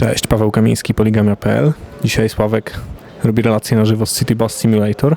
Cześć, Paweł Kamiński, poligamia.pl. Dzisiaj Sławek robi relację na żywo z City Bus Simulator.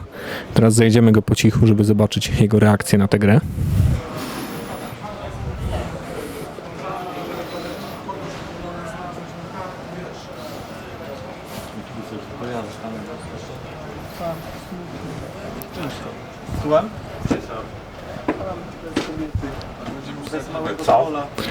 Teraz zejdziemy go po cichu, żeby zobaczyć jego reakcję na tę grę.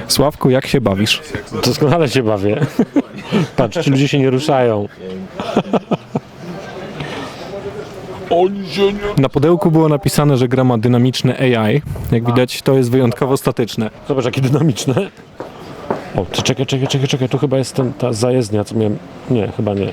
Sławku, jak się bawisz? Doskonale się bawię. Patrz, ci ludzie się nie ruszają. Na pudełku było napisane, że gra ma dynamiczne AI. Jak widać, to jest wyjątkowo statyczne. Zobacz, jakie dynamiczne. O, ty czekaj, czekaj, czekaj, czekaj, tu chyba jest ten, ta zajezdnia, co miałem... Nie, chyba nie.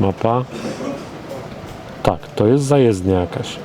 Mapa. Tak, to jest zajezdnia jakaś.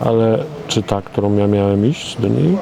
Ale czy ta, którą ja miałem iść do niej?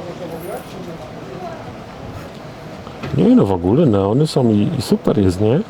Nie, no w ogóle neony są i, i super jest, nie?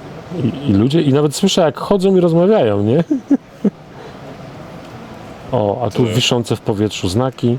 I, I ludzie, i nawet słyszę jak chodzą i rozmawiają, nie? O, a tu wiszące w powietrzu znaki,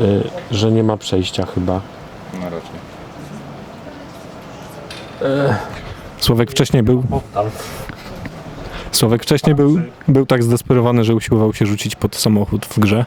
y, że nie ma przejścia chyba. No raczej. Sławek wcześniej był. Sławek wcześniej był, był tak zdesperowany, że usiłował się rzucić pod samochód w grze.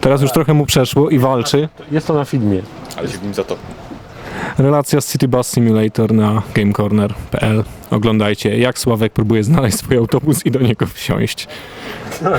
Teraz już trochę mu przeszło i walczy. Jest to na filmie. Ale się w nim zatopnął. Relacja z City Bus Simulator na gamecorner.pl. Oglądajcie, jak Sławek próbuje znaleźć swój autobus i do niego wsiąść. Ja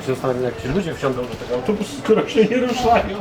się zastanawiam, jak ci ludzie wsiądą do tego autobusu, skoro się nie ruszają.